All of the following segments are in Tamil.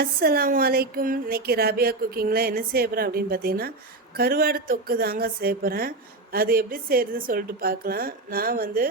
அஸ்ஸலாமு அலைக்கும். இன்னைக்கு ராபியா குக்கிங்கில் என்ன செய்ய போகிறேன் அப்படின்னு பார்த்தீங்கன்னா கருவாடு தொக்கு தாங்க செய்ய போகிறேன் அது எப்படி செய்யறதுன்னு சொல்லிட்டு பார்க்கலாம் நான் வந்து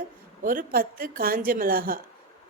ஒரு பத்து காஞ்ச மிளகா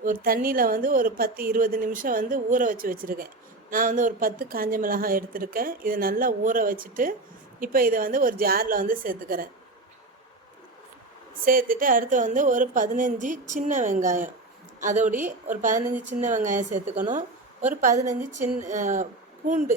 ஒரு தண்ணியில் வந்து ஒரு பத்து இருபது நிமிஷம் வந்து ஊற வச்சு வச்சுருக்கேன். நான் வந்து ஒரு பத்து காஞ்ச மிளகா எடுத்திருக்கேன். இதை நல்லா ஊற வச்சுட்டு இப்போ இதை வந்து ஒரு ஜாரில் வந்து சேர்த்துக்கிறேன். சேர்த்துட்டு அடுத்து வந்து ஒரு பதினஞ்சு சின்ன வெங்காயம். அதோடி ஒரு பதினஞ்சு சின்ன வெங்காயம் சேர்த்துக்கணும். ஒரு பதினஞ்சு சின்ன பூண்டு.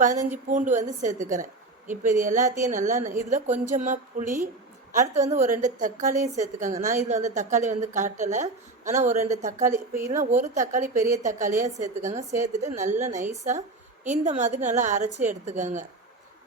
பதினஞ்சு பூண்டு வந்து சேர்த்துக்கிறேன். இப்போ இது எல்லாத்தையும் நல்லா இதில் கொஞ்சமாக புளி அடுத்து வந்து ஒரு ரெண்டு தக்காளியும் சேர்த்துக்கோங்க. நான் இதில் வந்து தக்காளி வந்து காட்டலை. ஆனால் ஒரு ரெண்டு தக்காளி இப்போ இல்லைனா ஒரு தக்காளி பெரிய தக்காளியாக சேர்த்துக்கோங்க. சேர்த்துட்டு நல்லா நைஸாக இந்த மாதிரி நல்லா அரைச்சி எடுத்துக்கோங்க.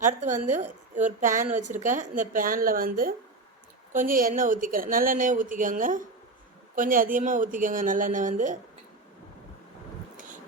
அடுத்து வந்து ஒரு பேன் வச்சுருக்கேன். இந்த பேனில் வந்து கொஞ்சம் எண்ணெய் ஊற்றிக்கிறேன் நல்லெண்ணெய் ஊற்றிக்கோங்க கொஞ்சம் அதிகமாக ஊற்றிக்கோங்க நல்லெண்ணெய் வந்து.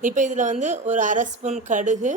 இப்போ இதில் வந்து ஒரு அரை ஸ்பூன் கடுகு.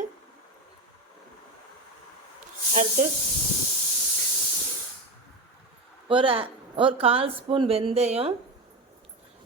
அடுத்து ஒரு ஒரு கால் ஸ்பூன் வெந்தயம்.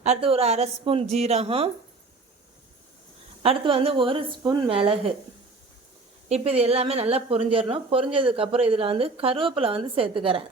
அடுத்து ஒரு அரை ஸ்பூன் ஜீரகம். அடுத்து வந்து ஒரு ஸ்பூன் மிளகு. இப்போ இது எல்லாமே நல்லா பொரிஞ்சிடணும். பொரிஞ்சதுக்கப்புறம் இதில் வந்து கருவேப்பிலை வந்து சேர்த்துக்கிறேன்.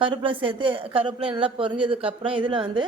கருவேப்பிலை சேர்த்து கருவேப்பிலை நல்லா பொரிஞ்சதுக்கப்புறம் இதில் வந்து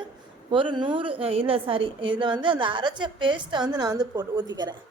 ஒரு நூறு இல்லை சாரி இதில் வந்து அந்த அரைச்ச பேஸ்ட்டை வந்து நான் வந்து போட்டு ஊற்றிக்கிறேன்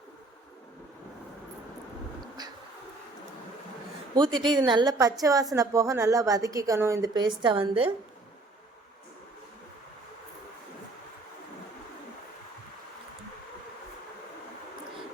ஊற்றிட்டு இது நல்ல பச்சை வாசனை போக நல்லா வதக்கிக்கணும் இந்த பேஸ்ட்டை வந்து.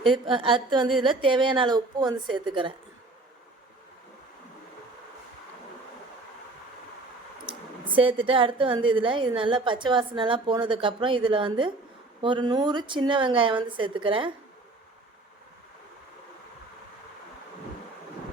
இது அடுத்து வந்து இதில் தேவையான அளவு உப்பு வந்து சேர்த்துக்கிறேன். சேர்த்துட்டு அடுத்து வந்து இதில் இது நல்லா பச்சை வாசனைலாம் போனதுக்கப்புறம் இதில் வந்து ஒரு நூறு சின்ன வெங்காயம் வந்து சேர்த்துக்கிறேன்.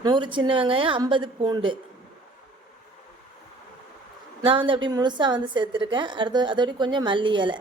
நூறு சின்ன வெங்காயம் ஐம்பது பூண்டு. நான் வந்து அப்படி முழுசாக வந்து சேர்த்துருக்கேன். அடுத்து அதோடய கொஞ்சம் மல்லி இலை.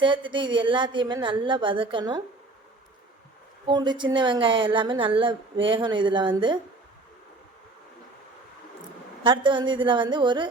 சேர்த்துட்டு இது எல்லாத்தையுமே நல்லா வதக்கணும். பூண்டு சின்ன வெங்காயம் எல்லாமே நல்லா வேகணும் இதில் வந்து. அடுத்து வந்து இதில் வந்து ஒரு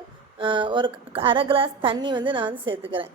ஒரு அரை கிளாஸ் தண்ணி வந்து நான் வந்து சேர்த்துக்கிறேன்.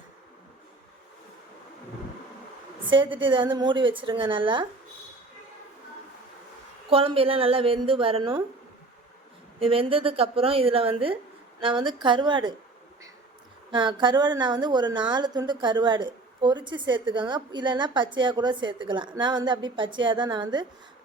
சேர்த்துட்டு இதை வந்து மூடி வச்சுருங்க நல்லா. குழம்பு எல்லாம் நல்லா வெந்து வரணும். இது வெந்ததுக்கப்புறம் இதில் வந்து நான் வந்து கருவாடு. கருவாடு நான் வந்து ஒரு நாலு துண்டு கருவாடு பொறிச்சு சேர்த்துக்கோங்க. இல்லைன்னா பச்சையாக கூட சேர்த்துக்கலாம். நான் வந்து அப்படி பச்சையாக தான் நான் வந்து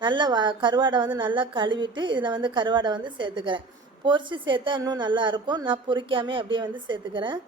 நல்லா வ கருவாடை வந்து நல்லா கழுவிட்டு இதில் வந்து கருவாடை வந்து சேர்த்துக்கிறேன். பொரித்து சேர்த்தா இன்னும் நல்லாயிருக்கும் நான் பொரிக்காமே அப்படியே வந்து சேர்த்துக்கிறேன்.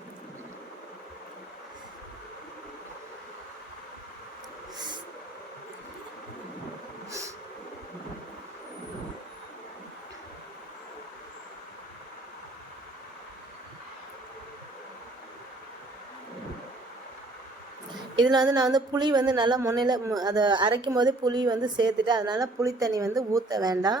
இதில் வந்து நான் வந்து புளி வந்து நல்லா முன்னையில் அதை அரைக்கும் போது புளி வந்து சேர்த்துட்டு அதனால் புளி தண்ணி வந்து ஊற்ற வேண்டாம்.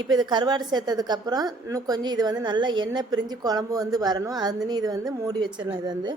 இப்போ இது கருவாடு சேர்த்ததுக்கப்புறம் இன்னும் கொஞ்சம் இது வந்து நல்லா எண்ணெய் பிரிஞ்சு குழம்பு வந்து வரணும். அதுன்னு இது வந்து மூடி வச்சிடலாம் இது வந்து.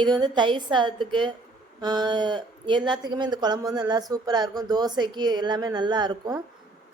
இது வந்து தயிர் சாதத்துக்கு எல்லாத்துக்குமே இந்த குழம்பு வந்து நல்லா சூப்பராக இருக்கும். தோசைக்கு எல்லாமே நல்லா இருக்கும்.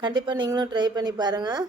கண்டிப்பாக நீங்களும் ட்ரை பண்ணி பாருங்கள்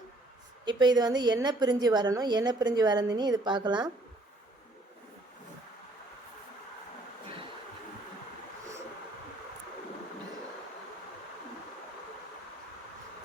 இப்போ இது வந்து என்ன பிரிஞ்சு வரணும்? என்ன பிரிஞ்சு வரந்துன்னு இது பார்க்கலாம்.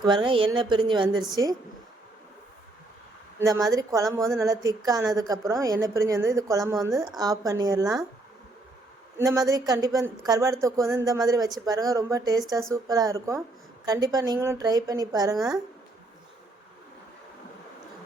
பாருங்க எண்ணெய் பிரிஞ்சு வந்துருச்சு. இந்த மாதிரி குழம்பு வந்து நல்லா திக்கானதுக்கப்புறம் எண்ணெய் பிரிஞ்சு வந்து இது குழம்பு வந்து ஆஃப் பண்ணிடலாம். இந்த மாதிரி கண்டிப்பாக கருவாடு தொக்கு வந்து இந்த மாதிரி வச்சு பாருங்கள் ரொம்ப டேஸ்ட்டாக சூப்பராக இருக்கும். கண்டிப்பாக நீங்களும் ட்ரை பண்ணி பாருங்கள்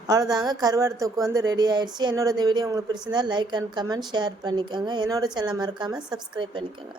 அவ்வளோதாங்க கருவாடு தொக்கு வந்து ரெடி ஆயிடுச்சு. என்னோட இந்த வீடியோ உங்களுக்கு பிடிச்சிருந்தா லைக் அண்ட் கமெண்ட் ஷேர் பண்ணிக்கோங்க. என்னோட சேனலை மறக்காமல் சப்ஸ்கிரைப் பண்ணிக்கோங்க.